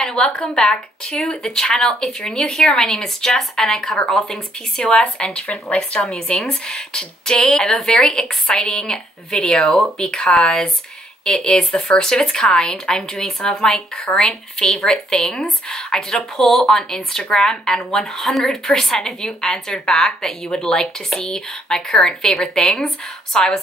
and welcome back to the channel. If you're new here, my name is Jess and I cover all things PCOS and different lifestyle musings. Today I have a very exciting video because it is the first of its kind. I'm doing some of my current favorite things. I did a poll on Instagram and 100% of you answered back that you would like to see my current favorite things. So I was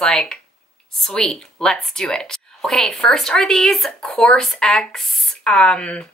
like, sweet, let's do it. Okay, first are these COSRX um,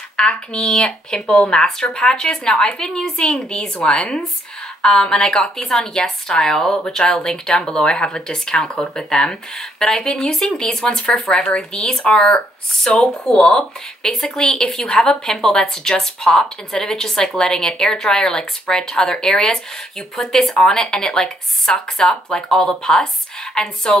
Acne Pimple Master Patches. Now, I've been using these ones, um, and I got these on YesStyle, which I'll link down below. I have a discount code with them. But I've been using these ones for forever. These are so cool. Basically, if you have a pimple that's just popped, instead of it just like letting it air dry or like spread to other areas, you put this on it and it like sucks up like all the pus. And so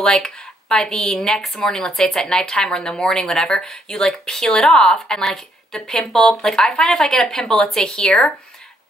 like by the next morning, let's say it's at nighttime or in the morning, whatever, you like peel it off and like the pimple, like I find if I get a pimple, let's say here,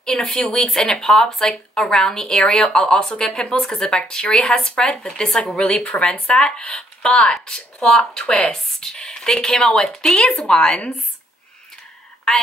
in a few weeks and it pops like around the area, I'll also get pimples because the bacteria has spread, but this like really prevents that. But plot twist, they came out with these ones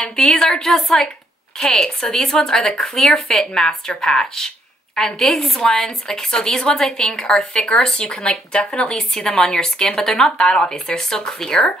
and these are just like, okay, so these ones are the Clear Fit Master Patch. And these ones, like, so these ones I think are thicker, so you can like definitely see them on your skin, but they're not that obvious. They're still clear.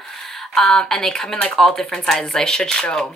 Um, and they come in like all different sizes. I should show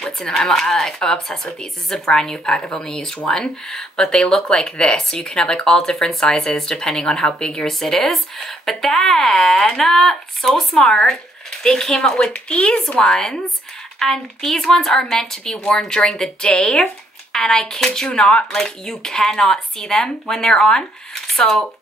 what's in them. I'm, I, I'm obsessed with these. This is a brand new pack. I've only used one, but they look like this. So you can have like all different sizes depending on how big your zit is. But then, uh, so smart, they came up with these ones and these ones are meant to be worn during the day and I kid you not, like you cannot see them when they're on. So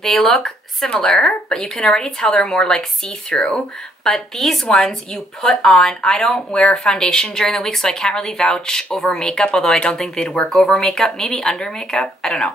they look similar, but you can already tell they're more like see-through. But these ones you put on, I don't wear foundation during the week, so I can't really vouch over makeup, although I don't think they'd work over makeup, maybe under makeup, I don't know.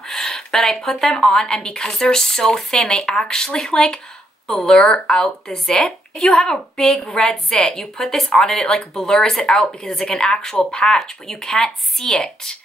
But I put them on and because they're so thin, they actually like blur out the zit. If you have a big red zit, you put this on and it like blurs it out because it's like an actual patch, but you can't see it.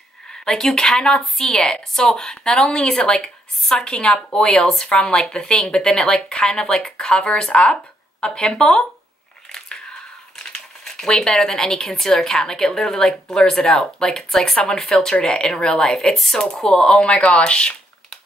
Like you cannot see it. So not only is it like sucking up oils from like the thing, but then it like kind of like covers up a pimple. Way better than any concealer can. Like it literally like blurs it out. Like it's like someone filtered it in real life. It's so cool. Oh my gosh.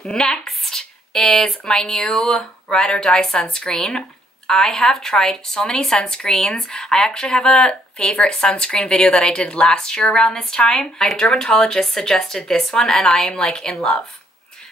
Next is my new Ride or Die sunscreen. I have tried so many sunscreens. I actually have a favorite sunscreen video that I did last year around this time. My dermatologist suggested this one and I am like in love.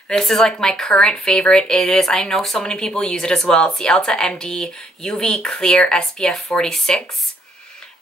This is like my current favorite. It is, I know so many people use it as well. It's the Elta MD UV Clear SPF 46.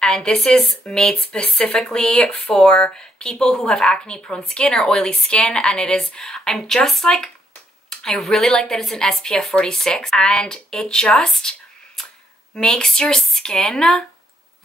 And this is made specifically for people who have acne prone skin or oily skin. And it is, I'm just like I really like that it's an SPF 46 and it just makes your skin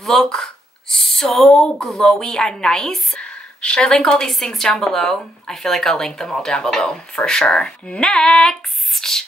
look so glowy and nice. Should I link all these things down below? I feel like I'll link them all down below for sure. Next,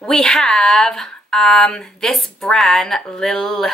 we have um, this brand, Lil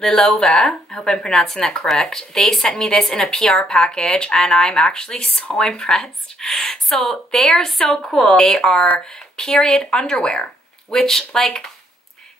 Lilova, I hope I'm pronouncing that correct. They sent me this in a PR package and I'm actually so impressed. So they are so cool. They are period underwear, which like,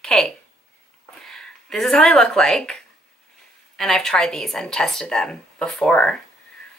okay, this is how they look like. And I've tried these and tested them before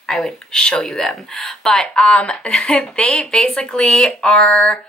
I would show you them. But um, they basically are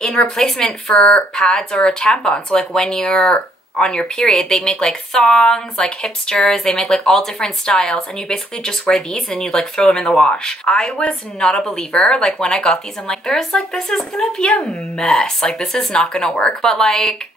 in replacement for pads or a tampon. So like when you're on your period, they make like thongs, like hipsters, they make like all different styles and you basically just wear these and you like throw them in the wash. I was not a believer. Like when I got these, I'm like, there's like, this is gonna be a mess. Like this is not gonna work, but like,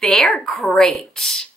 they're great.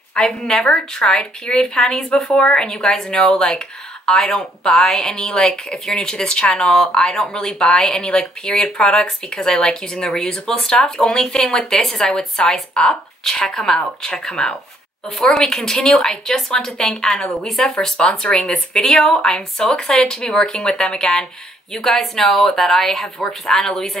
I've never tried period panties before and you guys know like I don't buy any like, if you're new to this channel, I don't really buy any like period products because I like using the reusable stuff. The only thing with this is I would size up. Check them out, check them out. Before we continue, I just want to thank Ana Luisa for sponsoring this video. I'm so excited to be working with them again. You guys know that I have worked with Ana Luisa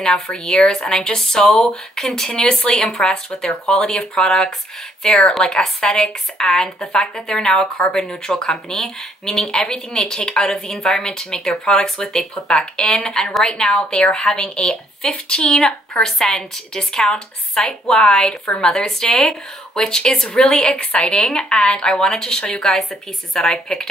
now for years and I'm just so continuously impressed with their quality of products, their like aesthetics and the fact that they're now a carbon neutral company, meaning everything they take out of the environment to make their products with, they put back in. And right now they are having a 15% discount site-wide for Mother's Day, which is really exciting. And I wanted to show you guys the pieces that I picked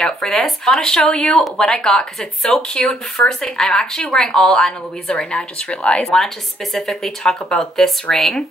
out for this. I wanna show you what I got because it's so cute. First thing, I'm actually wearing all Ana Luisa right now, I just realized. I wanted to specifically talk about this ring,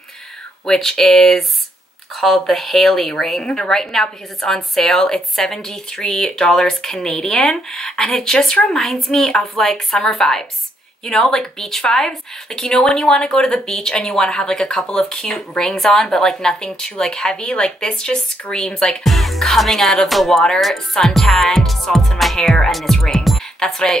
which is called the Hailey ring. And right now, because it's on sale, it's $73 Canadian. And it just reminds me of like summer vibes you know, like beach vibes. Like, you know when you want to go to the beach and you want to have like a couple of cute rings on, but like nothing too like heavy? Like this just screams like coming out of the water, suntanned, salt in my hair, and this ring. That's what I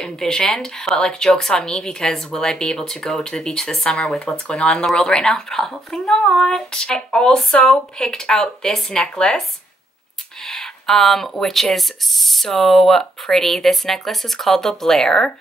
envisioned. But like jokes on me because will I be able to go to the beach this summer with what's going on in the world right now? Probably not. I also picked out this necklace. Um, which is so pretty. This necklace is called the Blaire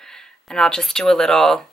and I'll just do a little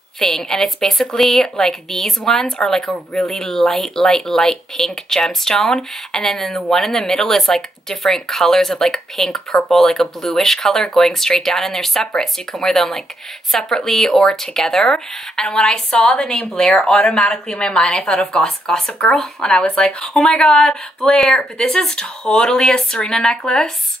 thing. And it's basically like these ones are like a really light light light pink gemstone. And then, then the one in the middle is like different colors of like pink purple like a bluish color going straight down and they're separate. So you can wear them like separately or together. And when I saw the name Blaire automatically in my mind I thought of Gossip, Gossip Girl. And I was like oh my god Blair. But this is totally a Serena necklace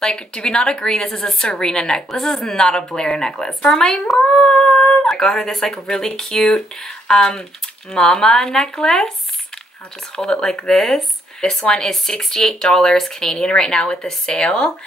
like, do we not agree this is a Serena necklace? This is not a Blair necklace. For my mom! I got her this like really cute um, mama necklace. I'll just hold it like this. This one is $68 Canadian right now with the sale.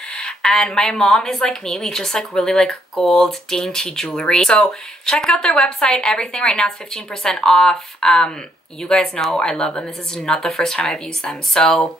And my mom is like me. We just like really like gold dainty jewelry. So check out their website. Everything right now is 15% off. Um, you guys know I love them. This is not the first time I've used them. So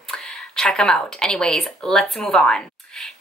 check them out. Anyways, let's move on.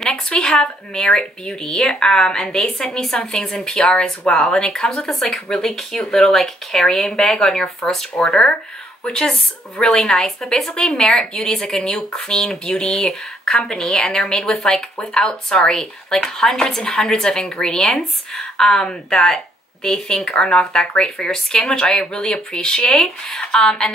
Next we have Merit Beauty, um, and they sent me some things in PR as well, and it comes with this like really cute little like carrying bag on your first order, which is really nice. But basically Merit Beauty is like a new clean beauty company, and they're made with like, without, sorry, like hundreds and hundreds of ingredients um, that they think are not that great for your skin, which I really appreciate. Um, and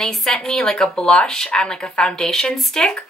they sent me like a blush and like a foundation stick.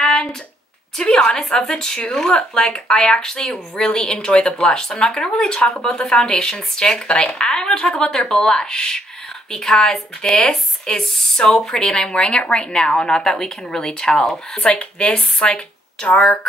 And to be honest, of the two, like I actually really enjoy the blush. So I'm not gonna really talk about the foundation stick, but I am gonna talk about their blush because this is so pretty and I'm wearing it right now, not that we can really tell. It's like this like dark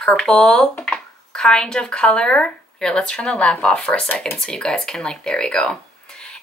purple kind of color. Here, let's turn the lamp off for a second so you guys can like, there we go.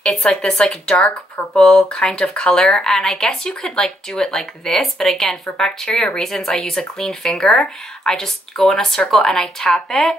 It's like this like dark purple kind of color and I guess you could like do it like this but again for bacteria reasons I use a clean finger. I just go in a circle and I tap it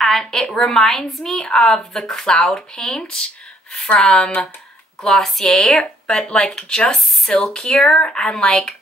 and it reminds me of the cloud paint from Glossier but like just silkier and like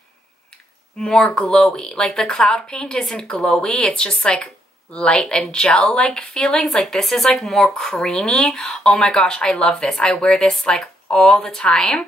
more glowy. Like the cloud paint isn't glowy, it's just like light and gel-like feelings. Like this is like more creamy. Oh my gosh, I love this. I wear this like all the time.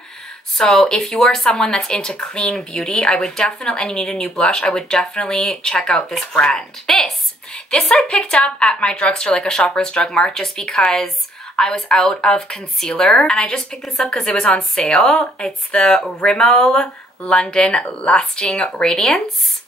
So if you are someone that's into clean beauty, I would definitely, and you need a new blush, I would definitely check out this brand. This, this I picked up at my drugstore, like a Shoppers Drug Mart, just because I was out of concealer. And I just picked this up because it was on sale. It's the Rimmel London Lasting Radiance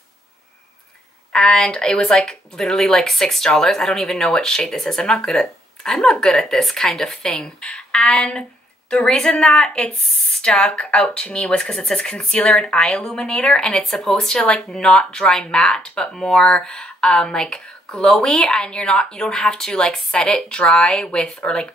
and it was like literally like six dollars. I don't even know what shade this is. I'm not good at i'm not good at this kind of thing. And the reason that it stuck out to me was because it says concealer and eye illuminator and it's supposed to like not dry matte but more um, like glowy and you're not you don't have to like set it dry with or like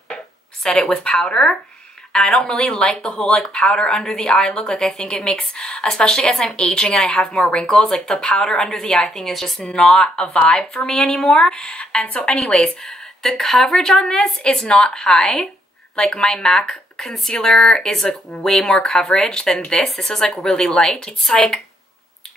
set it with powder and I don't really like the whole like powder under the eye look. Like I think it makes, especially as I'm aging and I have more wrinkles, like the powder under the eye thing is just not a vibe for me anymore. And so anyways, the coverage on this is not high. Like my MAC concealer is like way more coverage than this. This is like really light. It's like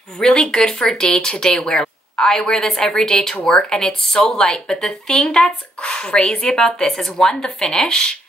really good for day-to-day -day wear. I wear this every day to work and it's so light. But the thing that's crazy about this is one, the finish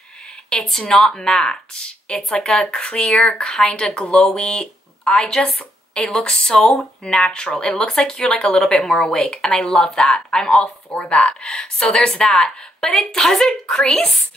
it's not matte. It's like a clear, kind of glowy, I just It looks so natural. It looks like you're like a little bit more awake and I love that. I'm all for that. So there's that, but it doesn't crease.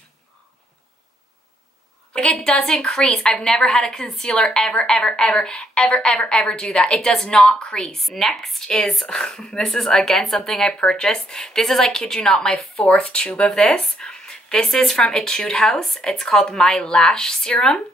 Like it doesn't crease. I've never had a concealer ever, ever, ever, ever, ever, ever do that. It does not crease. Next is, this is again something I purchased. This is, I kid you not, my fourth tube of this. This is from Etude House. It's called My Lash Serum.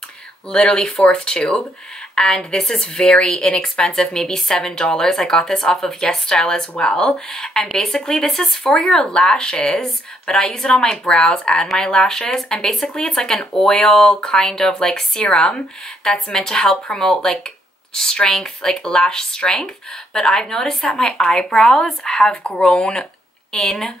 Literally fourth tube and this is very inexpensive, maybe $7. I got this off of YesStyle as well. And basically this is for your lashes, but I use it on my brows and my lashes. And basically it's like an oil kind of like serum that's meant to help promote like strength, like lash strength. But I've noticed that my eyebrows have grown in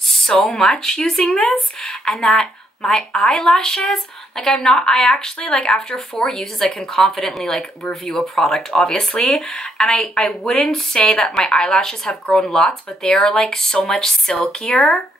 so much using this and that my eyelashes, like I'm not, I actually like after four uses, I can confidently like review a product obviously. And I, I wouldn't say that my eyelashes have grown lots, but they are like so much silkier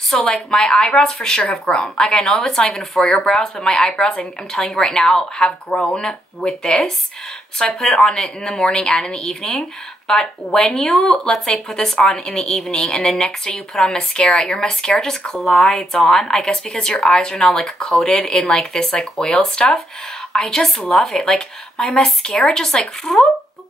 so like my eyebrows for sure have grown. Like I know it's not even for your brows, but my eyebrows, I'm, I'm, telling you right now, have grown with this. So I put it on it in the morning and in the evening. But when you, let's say, put this on in the evening and the next day you put on mascara, your mascara just glides on. I guess because your eyes are now like coated in like this like oil stuff. I just love it. Like my mascara just like, whoop,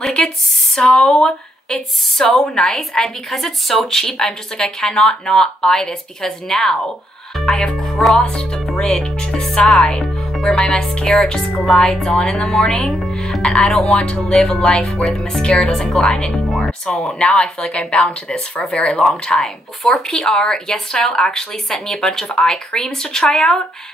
like it's so it's so nice and because it's so cheap, I'm just like, I cannot not buy this because now I have crossed the bridge to the side where my mascara just glides on in the morning and I don't want to live a life where the mascara doesn't glide anymore. So now I feel like I'm bound to this for a very long time. For PR, YesStyle actually sent me a bunch of eye creams to try out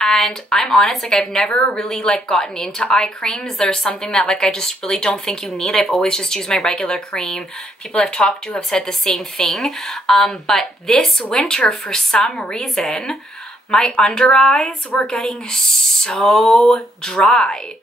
and I'm honest, like I've never really like gotten into eye creams. There's something that like I just really don't think you need. I've always just used my regular cream. People I've talked to have said the same thing. Um, but this winter, for some reason, my under eyes were getting so dry.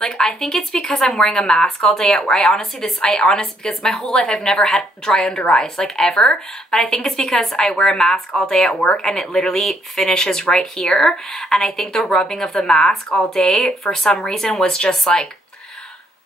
Like, I think it's because I'm wearing a mask all day. I honestly, this, I honestly, because my whole life I've never had dry under eyes, like ever. But I think it's because I wear a mask all day at work and it literally finishes right here. And I think the rubbing of the mask all day for some reason was just like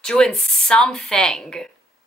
doing something,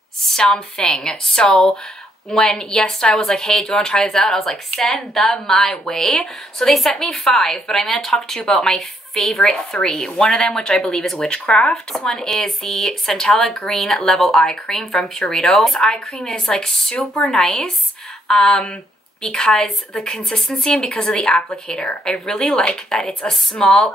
something. So when YesStyle was like, hey, do you want to try this out? I was like, send them my way. So they sent me five, but I'm going to talk to you about my favorite three. One of them, which I believe is Witchcraft. This one is the Centella Green Level Eye Cream from Purito. This eye cream is like super nice. Um, because the consistency and because of the applicator. I really like that it's a small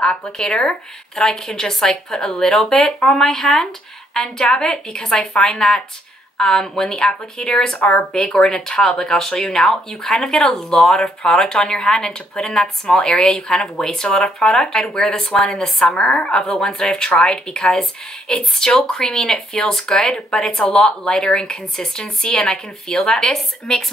applicator that I can just like put a little bit on my hand and dab it because I find that um, when the applicators are big or in a tub, like I'll show you now, you kind of get a lot of product on your hand and to put in that small area, you kind of waste a lot of product. I'd wear this one in the summer of the ones that I've tried because it's still creamy and it feels good, but it's a lot lighter in consistency and I can feel that. This makes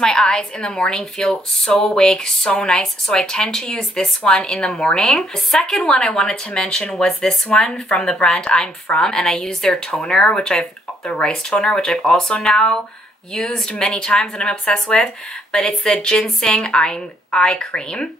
my eyes in the morning feel so awake, so nice. So I tend to use this one in the morning. The second one I wanted to mention was this one from the brand I'm from and I use their toner, which I've the rice toner, which I've also now used many times and I'm obsessed with, but it's the ginseng eye, eye cream.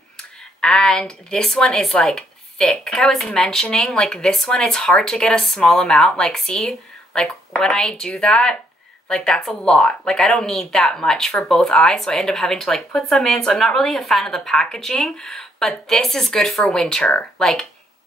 And this one is like thick. Like I was mentioning, like this one, it's hard to get a small amount. Like see, like when I do that, like that's a lot. Like I don't need that much for both eyes. So I end up having to like put some in. So I'm not really a fan of the packaging, but this is good for winter. Like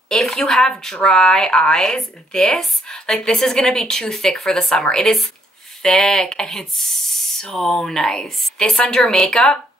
if you have dry eyes, this, like this is gonna be too thick for the summer. It is thick and it's so nice. This under makeup,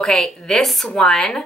okay, this one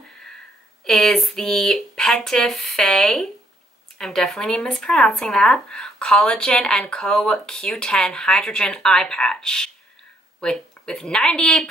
is the Petit Fait, I'm definitely mispronouncing that, Collagen and Co Q10 Hydrogel Eye Patch with with 98%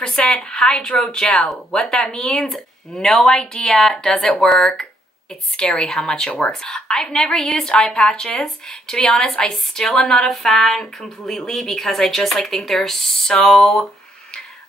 hydrogel. What that means, no idea. Does it work? It's scary how much it works. I've never used eye patches. To be honest, I still am not a fan completely because I just like think they're so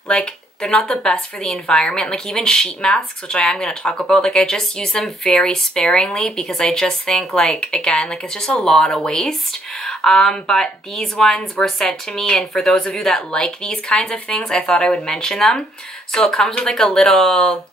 like they're not the best for the environment. Like even sheet masks, which I am going to talk about, like I just use them very sparingly because I just think like, again, like it's just a lot of waste. Um, but these ones were sent to me and for those of you that like these kinds of things, I thought I would mention them. So it comes with like a little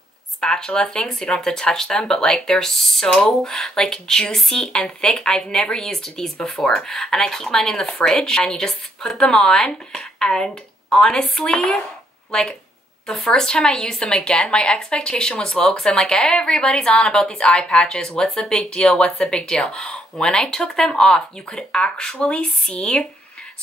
spatula thing so you don't have to touch them but like they're so like juicy and thick. I've never used these before. And I keep mine in the fridge and you just put them on and honestly like the first time I used them again my expectation was low because I'm like everybody's on about these eye patches. What's the big deal? What's the big deal? When I took them off you could actually see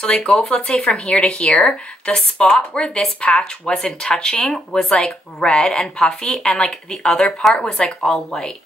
so they go, let's say from here to here, the spot where this patch wasn't touching was like red and puffy and like the other part was like all white.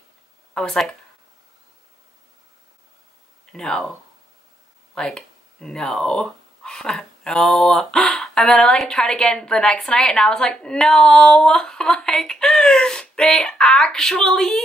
I was like, no, like, no, no. And then I like tried again the next night and I was like, no, like they actually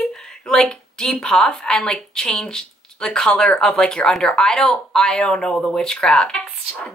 like depuff and like change the color of like your under. I don't, I don't know the witchcraft.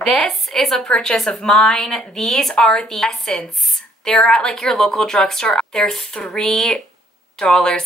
This is a purchase of mine. These are the Essence. They're at like your local drugstore. They're $3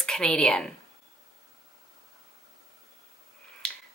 Canadian.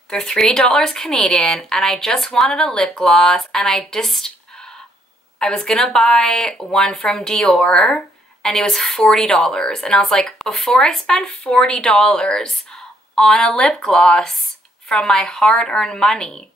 They're $3 Canadian and I just wanted a lip gloss and I just, I was gonna buy one from Dior and it was $40 and I was like, before I spend $40 on a lip gloss from my hard-earned money.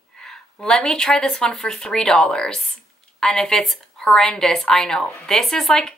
Let me try this one for $3. And if it's horrendous, I know. This is like,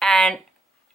and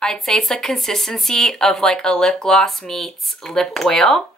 I'd say it's the consistency of like a lip gloss meets lip oil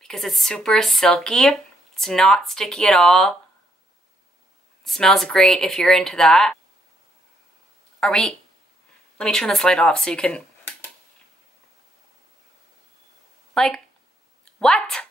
because it's super silky. It's not sticky at all. It smells great if you're into that. Are we, let me turn this light off so you can like, what?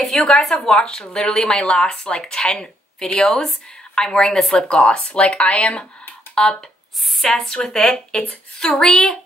If you guys have watched literally my last like 10 videos, I'm wearing this lip gloss. Like I am obsessed with it. It's $3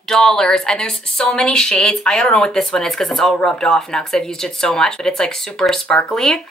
and there's so many shades. I don't know what this one is because it's all rubbed off now because I've used it so much, but it's like super sparkly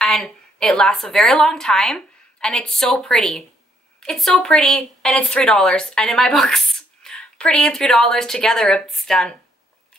and it lasts a very long time and it's so pretty. It's so pretty and it's $3 and in my books, pretty and $3 together, it's done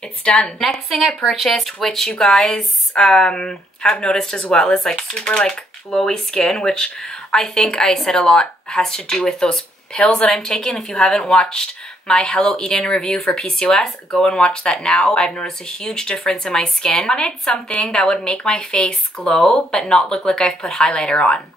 it's done. Next thing I purchased, which you guys um, have noticed as well, is like super like glowy skin, which I think I said a lot has to do with those pills that I'm taking. If you haven't watched my Hello Eden review for PCOS, go and watch that now. I've noticed a huge difference in my skin. I wanted something that would make my face glow, but not look like I've put highlighter on.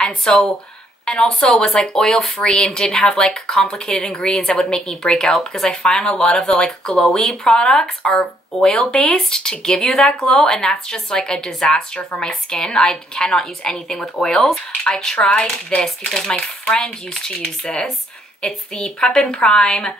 And so and also was like oil free and didn't have like complicated ingredients that would make me break out because I find a lot of the like glowy products are oil based to give you that glow and that's just like a disaster for my skin. I cannot use anything with oils. I tried this because my friend used to use this. It's the Prep and Prime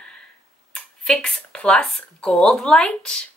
Fix Plus Goldlite.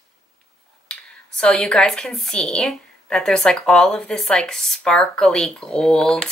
So you guys can see that there's like all of this like sparkly gold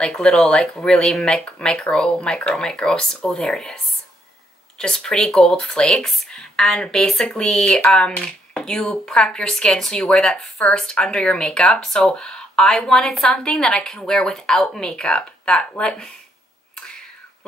like little like really mic micro micro micro oh there it is. Just pretty gold flakes. And basically um, you prep your skin so you wear that first under your makeup. So I wanted something that I can wear without makeup. That let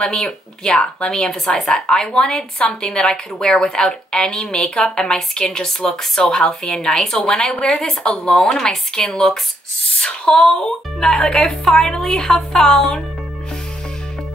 let me, yeah, let me emphasize that. I wanted something that I could wear without any makeup and my skin just looks so healthy and nice. So when I wear this alone, my skin looks so nice. Like I finally have found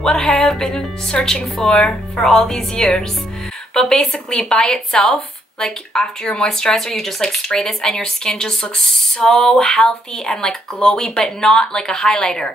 what I have been searching for for all these years. But basically by itself, like after your moisturizer, you just like spray this and your skin just looks so healthy and like glowy, but not like a highlighter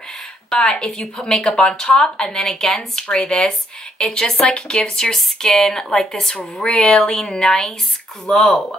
but if you put makeup on top and then again spray this, it just like gives your skin like this really nice glow.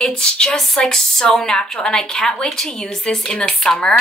It's just like so natural and I can't wait to use this in the summer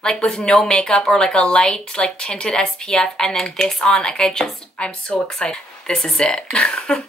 like with no makeup or like a light like tinted SPF and then this on. Like I just I'm so excited. This is it.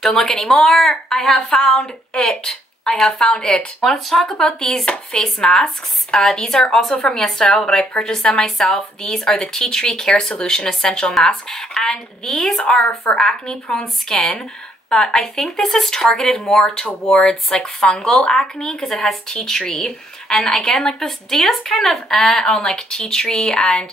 Don't look anymore. I have found it I have found it. I want to talk about these face masks. Uh, these are also from YesStyle, but I purchased them myself. These are the Tea Tree Care Solution Essential Mask. And these are for acne prone skin, but I think this is targeted more towards like fungal acne because it has tea tree. And again, like this data's kind of eh on like tea tree and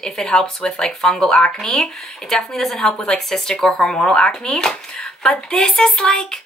if it helps with like fungal acne. It definitely doesn't help with like cystic or hormonal acne. But this is like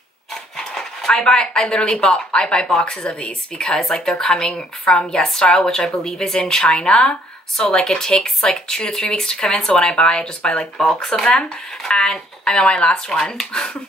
I buy, I literally bought, I buy boxes of these because like they're coming from YesStyle, which I believe is in China. So like it takes like two to three weeks to come in. So when I buy, I just buy like bulks of them. And I'm on my last one.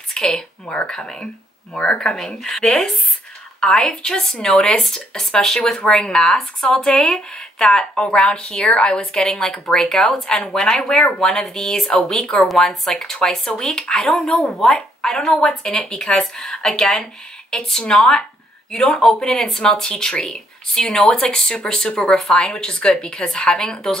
it's okay, more are coming. More are coming. This, I've just noticed, especially with wearing masks all day, that around here I was getting like breakouts. And when I wear one of these a week or once, like twice a week, I don't know what, I don't know what's in it because again, it's not, you don't open it and smell tea tree. So you know it's like super, super refined, which is good because having those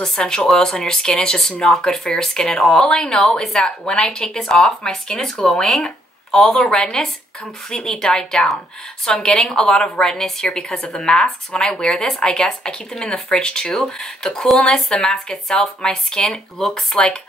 essential oils on your skin is just not good for your skin at all. All I know is that when I take this off, my skin is glowing. All the redness completely died down. So I'm getting a lot of redness here because of the masks. When I wear this, I guess I keep them in the fridge too. The coolness, the mask itself, my skin looks like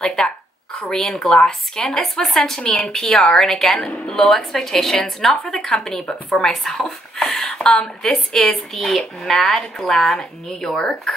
like that Korean glass skin. This was sent to me in PR, and again, low expectations, not for the company, but for myself. Um, this is the Madam Glam New York.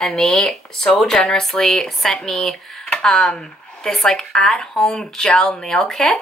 And they so generously sent me um, this like at-home gel nail kit.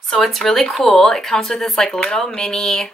So it's really cool. It comes with this like little mini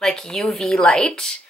like UV light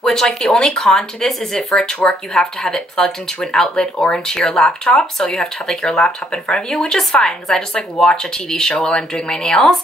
which like the only con to this is that for it to work you have to have it plugged into an outlet or into your laptop so you have to have like your laptop in front of you which is fine because I just like watch a TV show while I'm doing my nails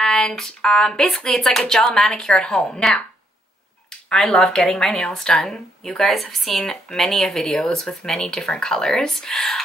and um, basically it's like a gel manicure at home now I love getting my nails done you guys have seen many videos with many different colors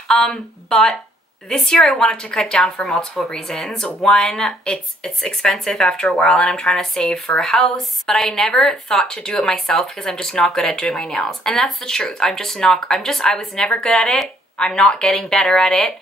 um, but this year I wanted to cut down for multiple reasons. One, it's it's expensive after a while and I'm trying to save for a house, but I never thought to do it myself because I'm just not good at doing my nails. And that's the truth. I'm just not, I'm just, I was never good at it. I'm not getting better at it.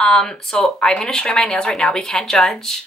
Um, so I'm gonna show you my nails right now, We can't judge.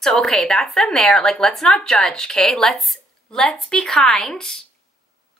So okay, that's them there. Like, let's not judge, okay? Let's, let's be kind.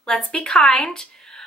Let's be kind.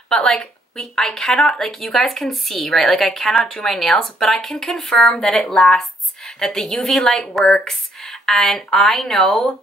But like, we I cannot like you guys can see right like I cannot do my nails but I can confirm that it lasts that the UV light works and I know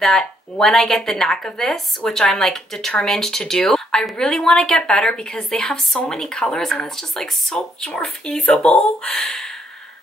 that when I get the knack of this which I'm like determined to do I really want to get better because they have so many colors and it's just like so much more feasible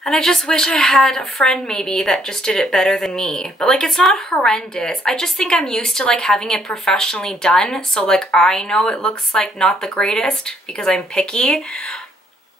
and I just wish I had a friend maybe that just did it better than me. But like it's not horrendous. I just think I'm used to like having it professionally done. So like I know it looks like not the greatest because I'm picky.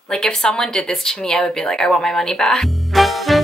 Like if someone did this to me, I would be like, I want my money back.